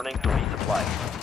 Returning to resupply.